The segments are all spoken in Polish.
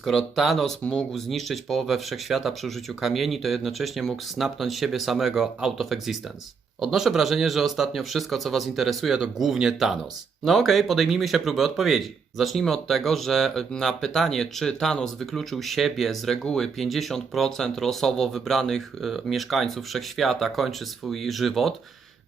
Skoro Thanos mógł zniszczyć połowę wszechświata przy użyciu kamieni, to jednocześnie mógł snapnąć siebie samego out of existence. Odnoszę wrażenie, że ostatnio wszystko, co Was interesuje, to głównie Thanos. No okej, podejmijmy się próby odpowiedzi. Zacznijmy od tego, że na pytanie, czy Thanos wykluczył siebie z reguły 50% losowo wybranych e, mieszkańców wszechświata, kończy swój żywot,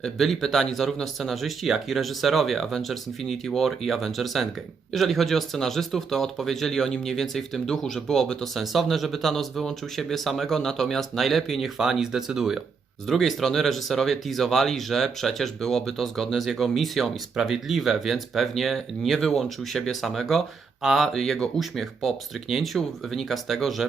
byli pytani zarówno scenarzyści, jak i reżyserowie Avengers Infinity War i Avengers Endgame. Jeżeli chodzi o scenarzystów, to odpowiedzieli oni mniej więcej w tym duchu, że byłoby to sensowne, żeby Thanos wyłączył siebie samego, natomiast najlepiej niech fani zdecydują. Z drugiej strony reżyserowie teasowali, że przecież byłoby to zgodne z jego misją i sprawiedliwe, więc pewnie nie wyłączył siebie samego, a jego uśmiech po pstryknięciu wynika z tego, że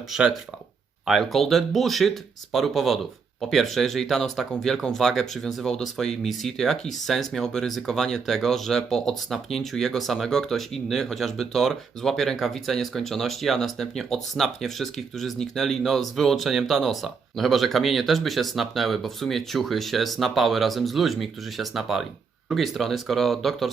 przetrwał. I'll call that bullshit z paru powodów. Po pierwsze, jeżeli Thanos taką wielką wagę przywiązywał do swojej misji, to jakiś sens miałoby ryzykowanie tego, że po odsnapnięciu jego samego ktoś inny, chociażby Thor, złapie rękawicę nieskończoności, a następnie odsnapnie wszystkich, którzy zniknęli, no z wyłączeniem Thanosa. No chyba, że kamienie też by się snapnęły, bo w sumie ciuchy się snapały razem z ludźmi, którzy się snapali. Z drugiej strony, skoro Doctor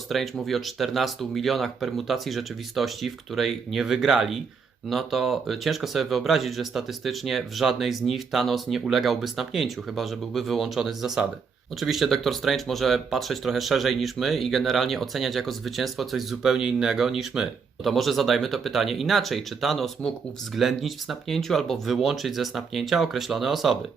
Strange mówi o 14 milionach permutacji rzeczywistości, w której nie wygrali, no to y, ciężko sobie wyobrazić, że statystycznie w żadnej z nich Thanos nie ulegałby snapnięciu, chyba że byłby wyłączony z zasady. Oczywiście Doctor Strange może patrzeć trochę szerzej niż my i generalnie oceniać jako zwycięstwo coś zupełnie innego niż my. No to może zadajmy to pytanie inaczej. Czy Thanos mógł uwzględnić w snapnięciu albo wyłączyć ze snapnięcia określone osoby?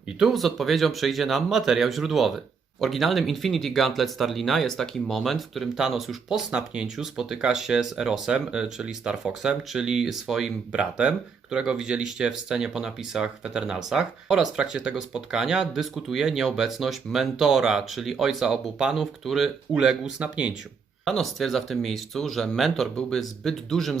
I tu z odpowiedzią przyjdzie nam materiał źródłowy. W oryginalnym Infinity Gauntlet Starlina jest taki moment, w którym Thanos już po snapnięciu spotyka się z Erosem, y, czyli Star Foxem, czyli swoim bratem, którego widzieliście w scenie po napisach w Eternalsach. Oraz w trakcie tego spotkania dyskutuje nieobecność mentora, czyli ojca obu panów, który uległ snapnięciu. Thanos stwierdza w tym miejscu, że mentor byłby zbyt dużym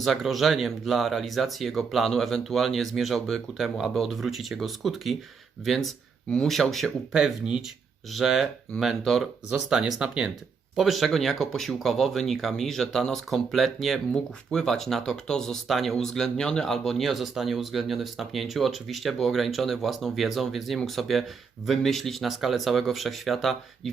zagrożeniem dla realizacji jego planu, ewentualnie zmierzałby ku temu, aby odwrócić jego skutki, więc musiał się upewnić, że mentor zostanie snapnięty. Powyższego niejako posiłkowo wynika mi, że Thanos kompletnie mógł wpływać na to, kto zostanie uwzględniony albo nie zostanie uwzględniony w snapnięciu. Oczywiście był ograniczony własną wiedzą, więc nie mógł sobie wymyślić na skalę całego wszechświata i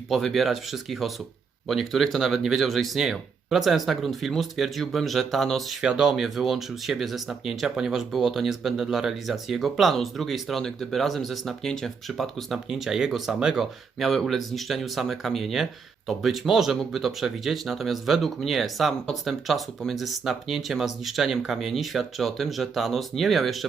powybierać wszystkich osób, bo niektórych to nawet nie wiedział, że istnieją. Wracając na grunt filmu, stwierdziłbym, że Thanos świadomie wyłączył siebie ze snapnięcia, ponieważ było to niezbędne dla realizacji jego planu. Z drugiej strony, gdyby razem ze snapnięciem, w przypadku snapnięcia jego samego, miały ulec zniszczeniu same kamienie, to być może mógłby to przewidzieć, natomiast według mnie sam odstęp czasu pomiędzy snapnięciem a zniszczeniem kamieni świadczy o tym, że Thanos nie miał jeszcze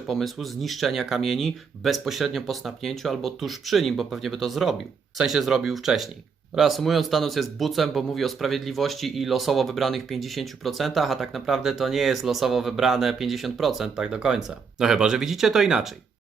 pomysłu zniszczenia kamieni bezpośrednio po snapnięciu albo tuż przy nim, bo pewnie by to zrobił. W sensie zrobił wcześniej. Reasumując, Thanos jest bucem, bo mówi o sprawiedliwości i losowo wybranych 50%, a tak naprawdę to nie jest losowo wybrane 50% tak do końca. No chyba, że widzicie to inaczej.